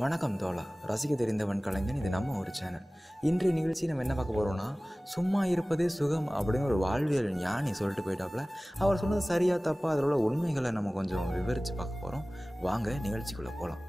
வணக்கம் தோழா. ரசிக்க தெரிந்தவன் கலைஞன் இது நம்ம ஒரு சேனல். இன்றைய நிகழ்ச்சி நம்ம என்ன பார்க்க போகிறோம்னா சும்மா இருப்பதே சுகம் அப்படின்னு ஒரு வாழ்வியல் ஞானி சொல்லிட்டு போயிட்டாப்புல அவர் சொன்னது சரியா தப்பா அதில் உள்ள உண்மைகளை நம்ம கொஞ்சம் விவரித்து பார்க்க போகிறோம் வாங்க நிகழ்ச்சிக்குள்ளே போகலாம்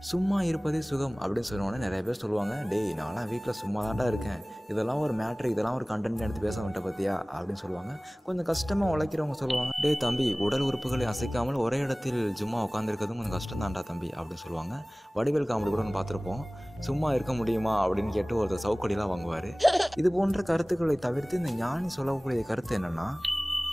சும்மா இருப்பதே சுகம் அப்படின்னு சொன்னோன்னே நிறைய பேர் சொல்லுவாங்க. டேய் நான்லாம் வீட்டில் சும்மா தான்டா இருக்கேன். இதெல்லாம் ஒரு மேட்ரு இதெல்லாம் ஒரு கண்டென்ட் எடுத்து பேச வந்துட்ட பார்த்தியா அப்படின்னு சொல்லுவாங்க. கொஞ்சம் கஷ்டமாக உழைக்கிறவங்க சொல்லுவாங்க. டேய் தம்பி உடல் உறுப்புகளை அசைக்காமல் ஒரே இடத்தில் சும்மா உட்காந்துருக்கிறதும் கொஞ்சம் கஷ்டம் தான்டா தம்பி. அப்படின்னு சொல்லுவாங்க. வடிவேல் காமெடி கூட ஒன்று பார்த்துருப்போம். சும்மா இருக்க முடியுமா? அப்படின்னு கேட்டு ஒருத்தர் சவுக்கடிலாம் வாங்குவார். இது போன்ற கருத்துக்களை தவிர்த்து இந்த ஞானி சொல்லக்கூடிய கருத்து என்னென்னா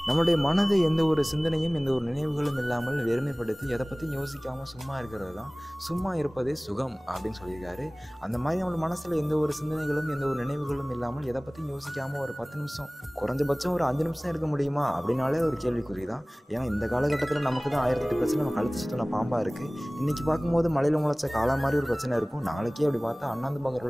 நம்மளுடைய மனதை எந்த ஒரு சிந்தனையும் எந்த ஒரு நினைவுகளும் இல்லாமல் வெறுமைப்படுத்தி எதை பற்றியும் யோசிக்காமல் சும்மா இருக்கிறது தான். சும்மா இருப்பதே சுகம் அப்படின்னு சொல்லியிருக்காரு. அந்த மாதிரி நம்மளோட மனசில் எந்த ஒரு சிந்தனைகளும் எந்த ஒரு நினைவுகளும் இல்லாமல் எதை பற்றியும் யோசிக்காமல் ஒரு பத்து நிமிஷம் குறைஞ்சபட்சம் ஒரு அஞ்சு நிமிஷம் இருக்க முடியுமா அப்படின்னாலே ஒரு கேள்விக்குறி தான். ஏன்னா இந்த காலகட்டத்தில் நமக்கு தான் ஆயிரத்தி எட்டு பிரச்சனை நம்ம கழுத்து சுற்றின பாம்பாக இருக்குது இன்றைக்கி பார்க்கும்போது மலையில் முளைச்ச காலா மாதிரி ஒரு பிரச்சனை இருக்கும். நாளைக்கே அப்படி பார்த்தா அண்ணாந்து பார்க்குற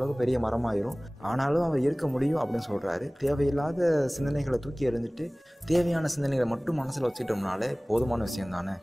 அளவுக்கு பெரிய மரமாயிரும். ஆனாலும் அவர் இருக்க முடியும் அப்படின்னு சொல்கிறாரு தேவையில்லாத சிந்தனைகளை தூக்கி எறிஞ்சிட்டு தேவையான சிந்தனைகளை மட்டும் மனசில் வச்சுக்கிட்டோம்னாலே போதுமான விஷயம் தானே?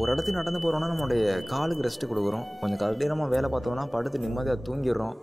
ஒரு இடத்துக்கு நடந்து போகிறோன்னா நம்மளுடைய காலுக்கு ரெஸ்ட்டு கொடுக்குறோம். கொஞ்சம் கடினமாக வேலை பார்த்தோம்னா படுத்து நிம்மதியாக தூங்கிடுறோம்.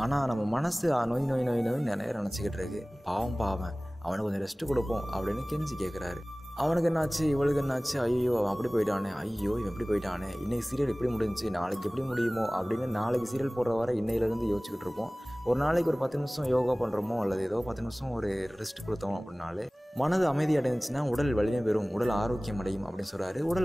ஆனால் நம்ம மனசு நோய் நோய் நோய் நோய் நிறைய நினச்சிக்கிட்டு இருக்கு. பாவம் பாவன் அவனுக்கு கொஞ்சம் ரெஸ்ட்டு கொடுப்போம் அப்படின்னு கெஞ்சி கேட்குறாரு அவனுக்கு என்னாச்சு? இவளுக்கு என்னாச்சு? ஐயோ அவன் அப்படி போயிட்டானே. ஐயோ இவன் எப்படி போயிட்டானே. இன்றைக்கி சீரியல் எப்படி முடிஞ்சு நாளைக்கு எப்படி முடியுமோ அப்படின்னு நாளைக்கு சீரியல் போடுற வரை இன்னையிலேருந்து யோசிச்சுக்கிட்டு இருப்போம். ஒரு நாளைக்கு ஒரு பத்து நிமிஷம் யோகா பண்ணுறோமோ அல்லது ஏதோ பத்து நிமிஷம் ஒரு ரெஸ்ட் கொடுத்தோம் அப்படின்னாலே மனது அமைதி அடைஞ்சிச்சுன்னா உடல் வலிமை பெறும் உடல் ஆரோக்கியம் அடையும் அப்படின்னு சொல்கிறாரு உடல்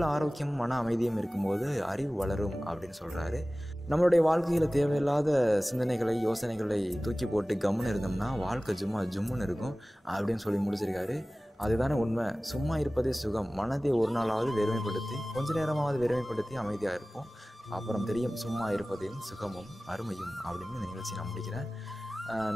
ஆரோக்கியம் மன அமைதியும் இருக்கும்போது அறிவு வளரும் அப்படின்னு சொல்கிறாரு நம்மளுடைய வாழ்க்கையில் தேவையில்லாத சிந்தனைகளை யோசனைகளை தூக்கி போட்டு கம்முன்னு இருந்தோம்னா வாழ்க்கை சும்மா ஜும்முன்னு இருக்கும் அப்படின்னு சொல்லி முடிச்சிருக்காரு. அதுதானே உண்மை. சும்மா இருப்பதே சுகம். மனதை ஒரு நாளாவது வெறுமைப்படுத்தி கொஞ்ச நேரமாவது வெறுமைப்படுத்தி அமைதியாக இருப்போம். அப்புறம் தெரியும் சும்மா இருப்பதையும் சுகமும் அருமையும் அப்படின்னு இந்த நிகழ்ச்சி நான் முடிக்கிறேன்.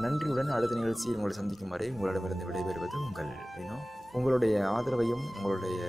நன்றியுடன் அடுத்த நிகழ்ச்சியில் உங்களை சந்திக்கும் வரை உங்களிடமிருந்து விடைபெறுவது உங்கள் வினோ. உங்களுடைய ஆதரவையும் உங்களுடைய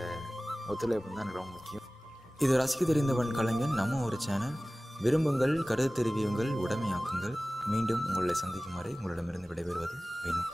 ஒத்துழைப்பும் தான் எனக்கு ரொம்ப முக்கியம். இது ரசிக்க தெரிந்தவன் கலைஞன் நம்ம ஒரு சேனல். விரும்புங்கள் கருத்து தெரிவியுங்கள் உடமையாக்குங்கள். மீண்டும் உங்களை சந்திக்கும் வரை உங்களிடமிருந்து விடைபெறுவது வேணும்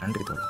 நன்றி தோழா.